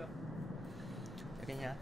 啊，来看一下，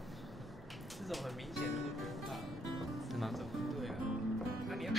这种很明显的就不用怕，是吗这？种对啊，那你要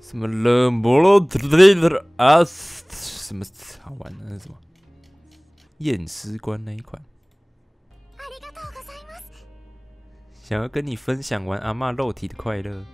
什么了摩罗特的啊？什么好玩的？那是什么？验尸官那一款。想要跟你分享玩阿嬷肉体的快乐。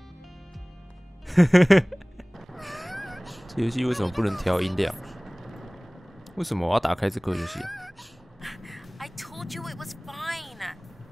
这游戏为什么不能调音量？为什么我要打开这个游戏啊？I told you it was fine.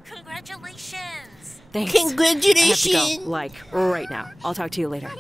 Congratulations. Thanks. I have to go, like right now. I'll talk to you later.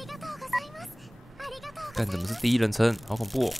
但怎么是第一人称？好恐怖哦！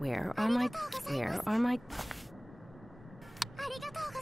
Where are my Where are my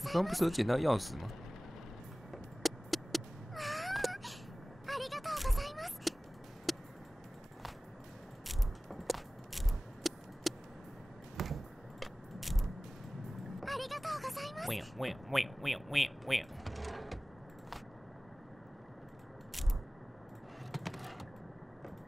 你刚刚不是有捡到钥匙吗？喂喂喂喂喂喂！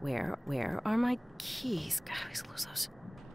Where Where are my keys? God, I always lose those.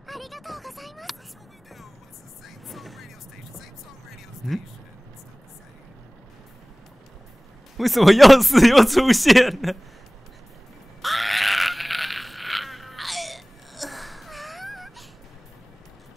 为什么钥匙又出现了？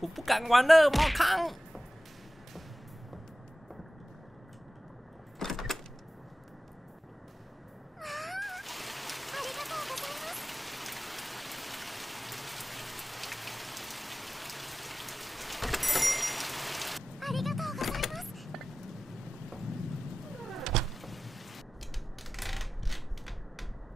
我不敢玩了，莫康。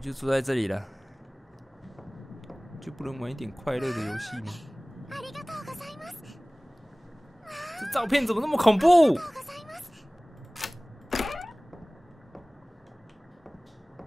我就住在这里了，就不能玩一点快乐的游戏吗？这照片怎么那么恐怖？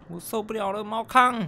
我受不了了，猫康！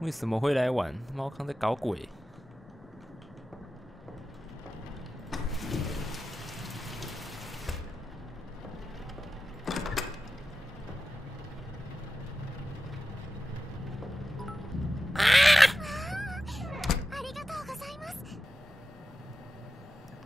为什么会来玩？猫康在搞鬼。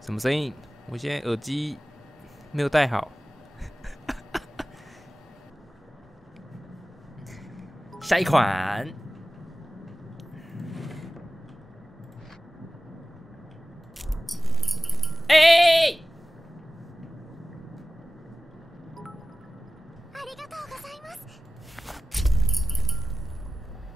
什声音？我现在耳机没有戴好。下一款，哎、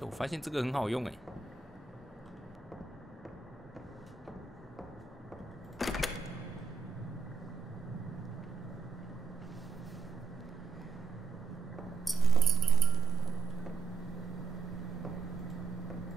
我发现这个很好用哎、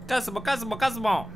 干什么？干什么？干什么？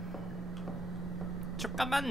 去干嘛？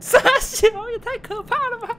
傻小也太可怕了吧！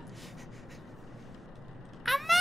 阿妈，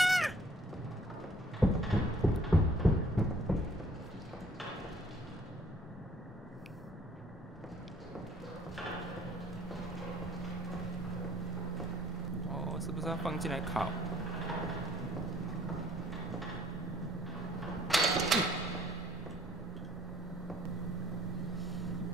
哦，是不是要放进来烤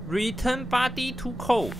？Return body to cold。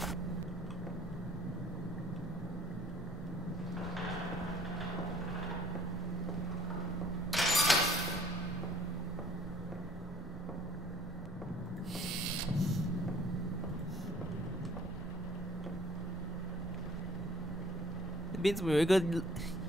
边怎么有一个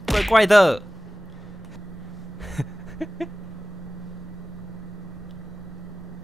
怪怪的？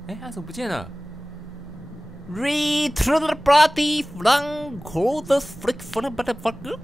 哎，他怎么不见了？Return the body from cold the flick for the motherfucker。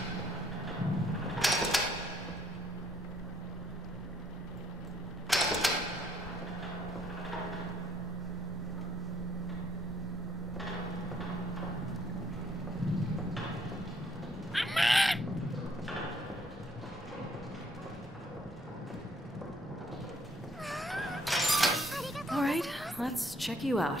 Check you out.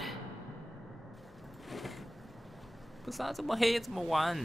不是啊，这么黑怎么玩？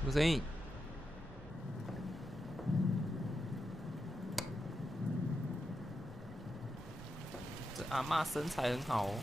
什么声音？这阿嬷身材很好哦。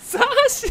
傻笑。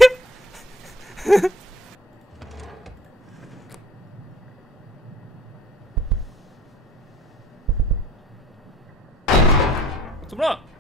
怎么了？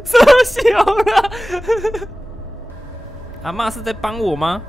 缩小了。阿妈是在帮我吗？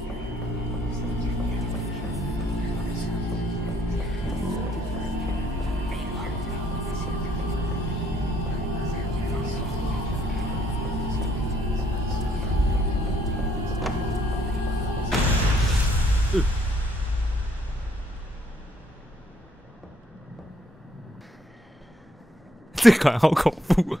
这款好恐怖、啊。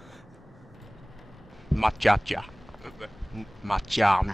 马加加，马加米，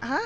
啊？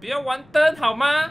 不要玩灯好吗？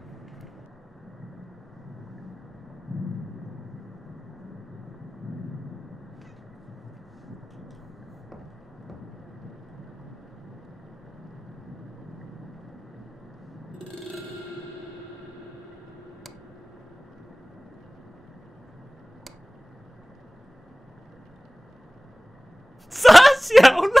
傻小啦！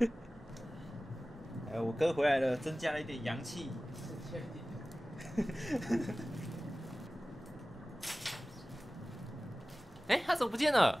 哎，我哥回来了，增加了一点阳气。哎、他怎么不见了？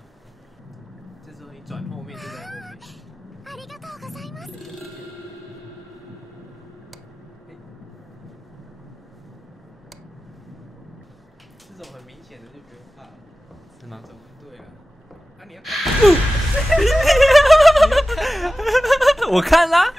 我看啦。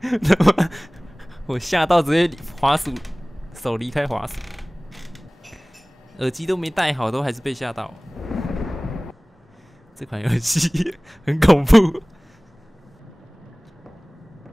我吓到直接滑鼠手离开滑鼠，耳机都没戴好，都还是被吓到。这款游戏 很恐怖。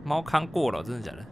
猫康过了，真的假的？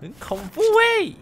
很恐怖喂！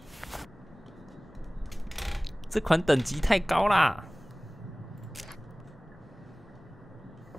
这款等级太高啦！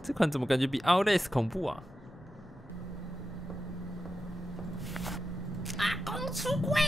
这款怎么感觉比 Outlast 恐怖啊？阿公出轨！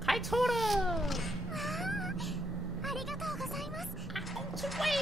开错了！阿公出轨！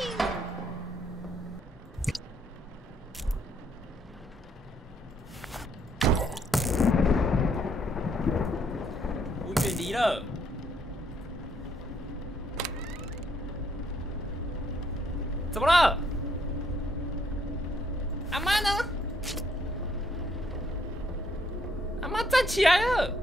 起来了。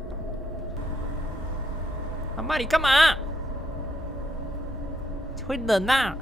阿妈，你干嘛？会冷呐、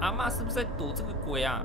阿妈是不是在躲这个鬼啊？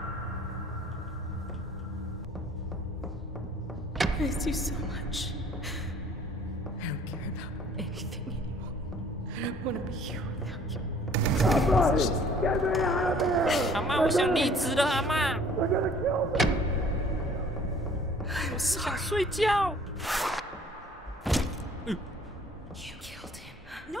You killed him. No!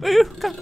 哎呦，看，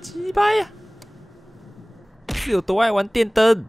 鸡巴呀！是有多爱玩电灯？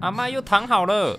阿妈又躺好了。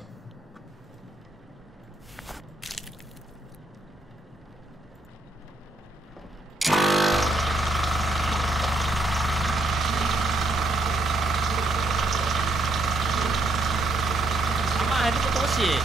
阿妈还这么多血。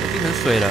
都变成水了。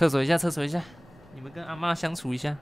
厕所一下，厕所一下，你们跟阿妈相处一下。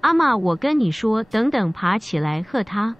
阿妈，我跟你说，等等，爬起来喝他。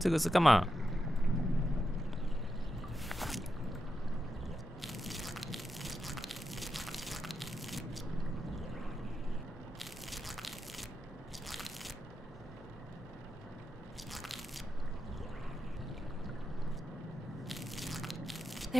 这个是干嘛？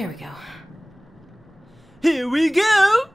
There we go. Here we go。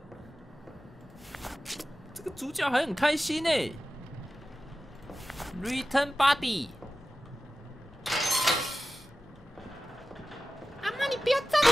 这个主角还很开心呢。Return body。阿妈，你不要站起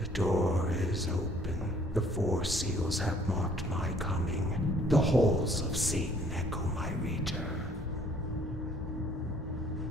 The door is open. The four seals have marked my coming. The halls of Satan echo my return.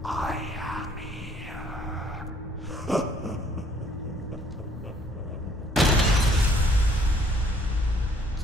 I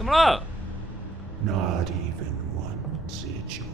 怎么了？Not even one sigil.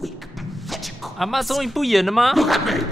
Weak, pathetic. 阿妈终于不演了吗？Look at me!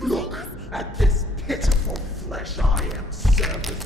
Look at this pitiful flesh I am serving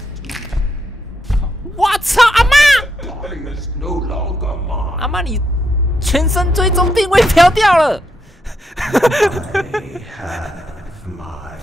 to. 我操，阿妈.阿妈，你全身追踪定位飘掉了。I have my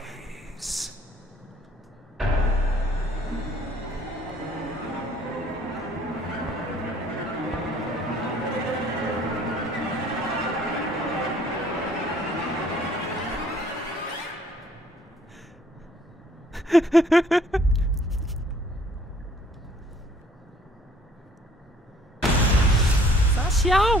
傻小。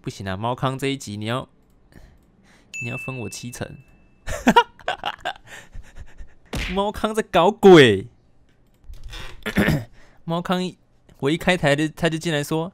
不行啊，猫康这一集你要你要分我七成。猫康在搞鬼。猫康我一开台的他就进来说：“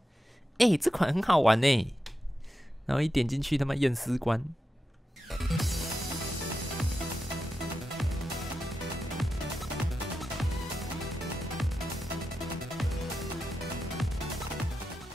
哎、这款很好玩呢。”然后一点进去，他妈验尸官